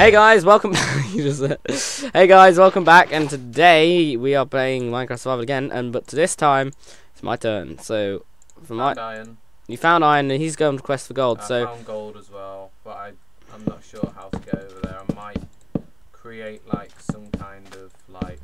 Hey guys, welcome. you just said- hey guys, welcome back. And today we are playing Minecraft Survival again. And but this time it's my turn. So for my, iron. you found iron, and he's going to quest for gold. I So found gold as well, but I I'm not sure how to get over there. I might create like some kind of like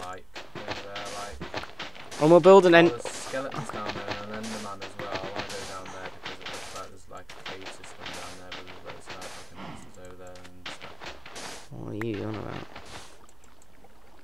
like over there like. and we'll build an end.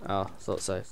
Oh, thought so.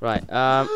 Right. Um.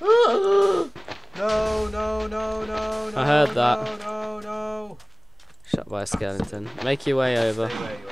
No, no, no, no, no. I heard that. No, no, no. Shot by a skeleton. Make your way over. Stay where you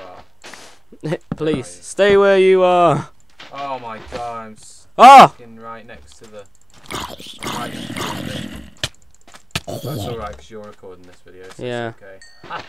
are. Please stay where you are. Oh my god, I'm s- Oh! right next to the. Right next to the. That's alright because you're recording this video, so Yeah. it's okay.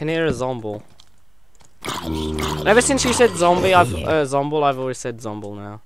Wanker. I can hear a zomble. Ever since you said zombie, I've uh, zomble. I've always said zomble now.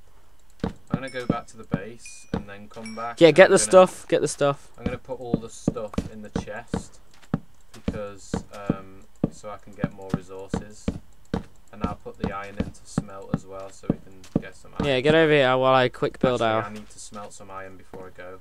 I'm gonna go back to the base and then come back. Yeah, get I'm the gonna- stuff. Get the stuff. I'm gonna put all the stuff in the chest because um, so I can get more resources, and I'll put the iron into smelt as well so we can get some. Iron. Yeah, get over here while I quick build Actually, out. I need to smelt some iron before I go.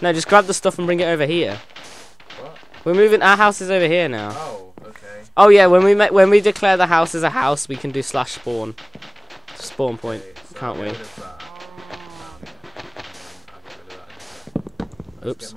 No, just grab the stuff and bring it over here. What? We're moving. Our house is over here now. Oh, okay. Oh yeah, when we when we declare the house as a house, we can do slash spawn. Spawn point. Can't we? Oops.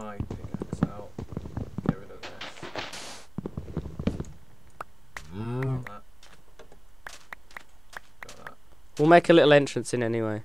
We'll make a little entrance in anyway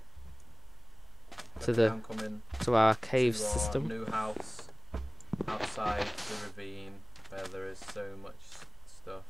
To the to our cave to our system. New house outside the ravine where there is so much stuff.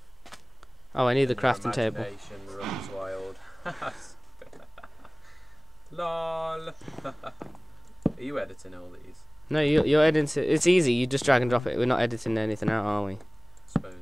Oh, I need the crafting table. runs wild. Lol. Are you editing all these? No, you, you're editing. It's easy. You just drag and drop it. We're not editing anything out, are we? suppose.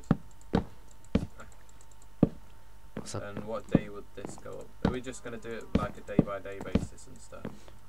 And what day would this go up? Are we just gonna do it like a day by day basis and stuff?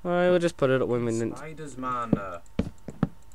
Alright, we'll just put it up when we. Spiders, man.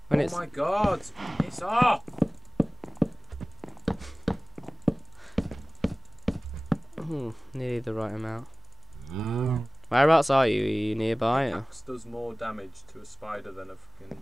When oh it's my god, it's off. Ooh, nearly the right amount. Whereabouts are you? Are you nearby? Or? Axe does more damage to a spider than a fucking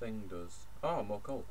thing does. Oh, more coal.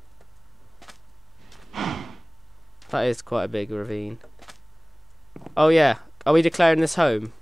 That is quite a big ravine. Oh yeah. Are we declaring this home?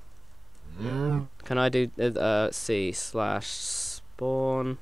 Can I do uh, C slash spawn?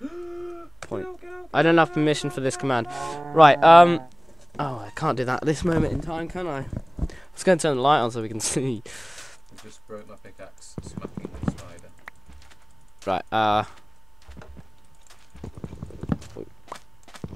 Point. Get out, get out, I don't have permission for this command. Right. Um. Oh, I can't do that at this moment in time, can I? I was going to turn the light on so we can see. I just broke my pickaxe smacking the spider. Right. Uh.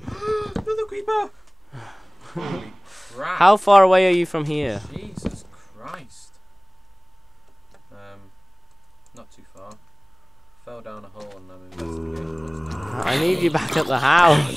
Another creeper! Holy crap. How far away are you from here? Jesus Christ. Um, not too far. Fell down a hole and I'm investigating I need you back at the house.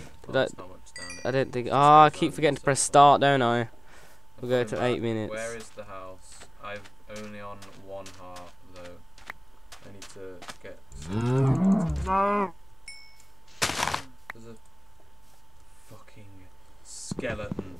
Well, that- not much down I don't think. Oh, I keep forgetting to press start, don't I? We'll go to eight minutes. Where is the house? I'm only on one heart though. I need to get. There's a fucking skeleton.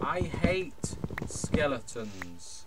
I hate skeletons.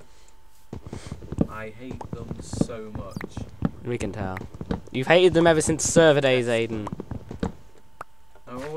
I hate them so much. We can tell. You've hated them ever since server days, Aiden.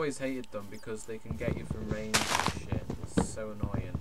Always hated them because they can get you from range and shit. It's so annoying.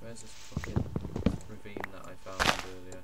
Where's this fucking ravine that I found earlier?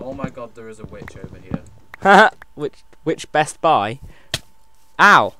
Oh my god, there is a witch over here. Haha. which which Best Buy? Ow!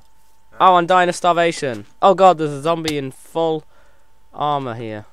Oh, I'm dying of starvation. Oh god, there's a zombie in full armor here.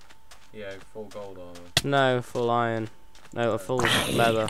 Yeah, full gold armor. No, full iron. No, a full leather.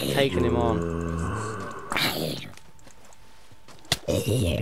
Taking him on. Are you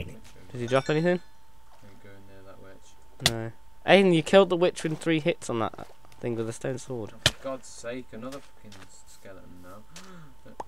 Did he drop anything? going near that witch? No. Aiden, you killed the witch with three hits on that thing with a stone sword. Oh, for God's sake, another fucking skeleton now.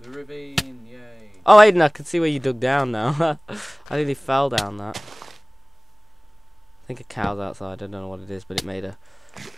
The ravine, yay. Oh, Aiden, I can see where you dug down now. I nearly fell down that. I think a cow's outside. I don't know what it is, but it made a,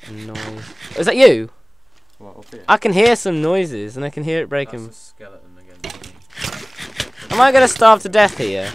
a noise. Is that you? What, up here? I can hear some noises, and I can hear it breaking. That's a skeleton again. Am I gonna starve to death here?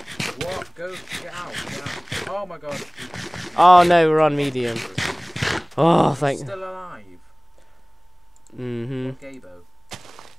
Go get out. Get out. Oh my god. Oh no, we're on medium. Oh, thank. Still alive. Mm-hmm. Gabo.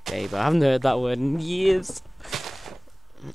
Gabe, I haven't heard that word in years.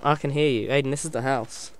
I can hear you, Aiden. This is the house.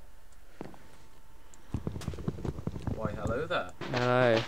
Why, hello there. Hello.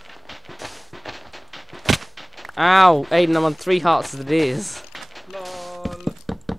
Ow, Aiden, I'm on three hearts as it is. LOL.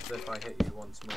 So if I hit you once more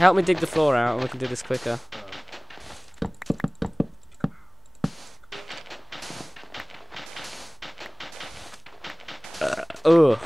Help me dig the floor out, and we can do this quicker. know, Ugh.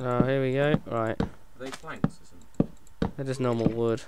Oh, here we go. Right, Are they planks or something? they're just normal wood.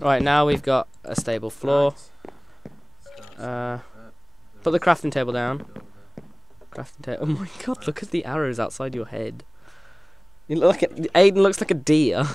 Right, now we've got a stable floor. Uh, put the crafting table down. Crafting table. Oh my god, look at the arrows outside your head. You look like a, Aiden looks like a deer.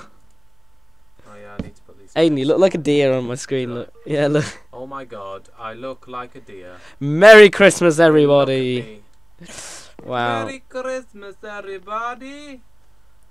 Oh yeah, I need to put these. Aiden, you look like a deer on my screen. Look. Yeah, look. Oh my god, I look like a deer. Merry Christmas, everybody. Wow. Merry Christmas, everybody.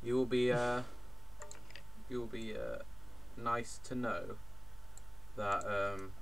You'll be uh, you'll be uh, nice to know that um,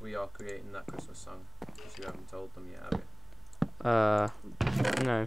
we are creating that Christmas song because you haven't told them yet, have you? Uh, no.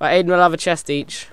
Right, Aiden will have a chest each.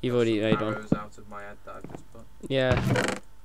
You've already made one. Out of my head that I've just put. Yeah.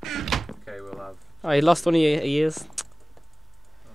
Okay, we'll have. Oh, you lost one of your ears. Oh.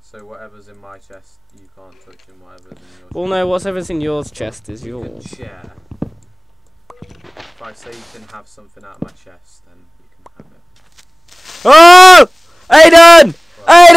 So whatever's in my chest, you can't touch, and whatever's in your. Well, no, whatever's in yours chest is You can yours. If I say you can have something out of my chest, then you can have it. Oh! Aiden! Aiden!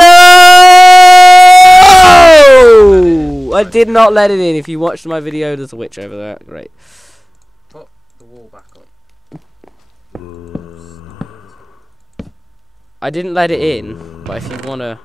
I did not let it in. If you watched my video, there's a witch over there. Great. Put the wall back up. I didn't let it in, but if you wanna,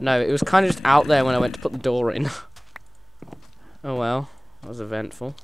no, it was kind of just out there when I went to put the door in. oh well, that was eventful.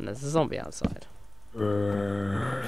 And there's a zombie outside. Oh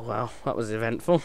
well, that was eventful.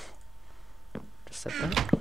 Just said that.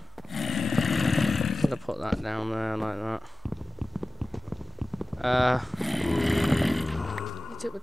Just gonna put that down there like that. Uh,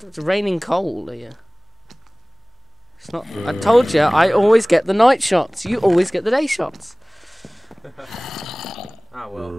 it's, raining coal here. It's not. I told you, I always get the night shots. You always get the day shots. Ah well.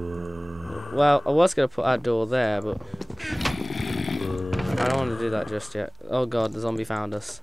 Well, I was gonna put our door there, but I don't want to do that just yet. Oh god, the zombie found us.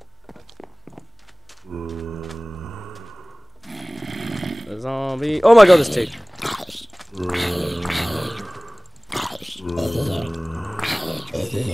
The zombie. Oh my god, there's two.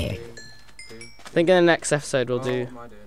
I think in the next episode we'll Oh, do. what am I doing?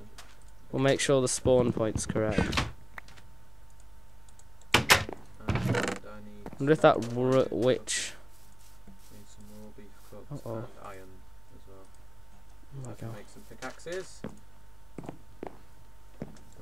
We'll make sure the spawn point's correct. And I wonder if that witch. need some more beef cooked Uh-oh. and iron as well. Oh my I god. make some pickaxes.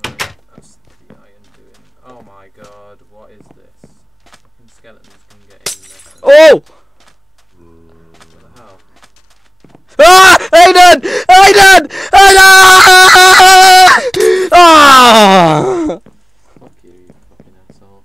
Right, that's the iron doing. Oh my god, what is this? Fucking skeletons can get in there. Oh! What the hell? Ah! Aiden! Aiden! Aiden! Ah! Fuck you, you fucking asshole.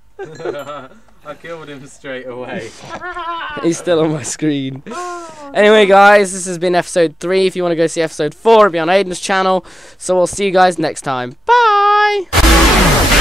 I killed him straight away. He's still on my screen. Oh. Anyway, guys, this has been episode three. If you want to go see episode four, it'll be on Aiden's channel. So we'll see you guys next time. Bye!